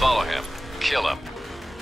Follow him. Kill him.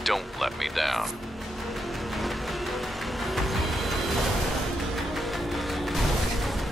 Don't let me down.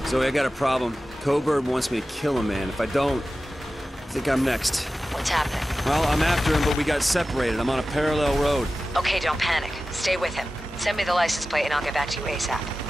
Zoe, I got a problem. Coburn wants me to kill him, man. If I don't, I think I'm next. What's happening? Well, I'm after him, but we got separated. I'm on a parallel road. Okay, don't panic. Stay with him. Send me the license plate and I'll get back to you ASAP.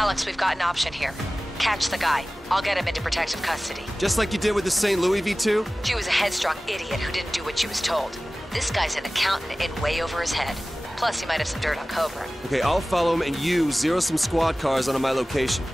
Alex, we've got an option here. Catch the guy. I'll get him into protective custody. Just like you did with the St. Louis V2? She was a headstrong idiot who didn't do what she was told. This guy's an accountant in way over his head. Plus, he might have some dirt on Coburn. Okay, I'll follow him and you zero some squad cars onto my location.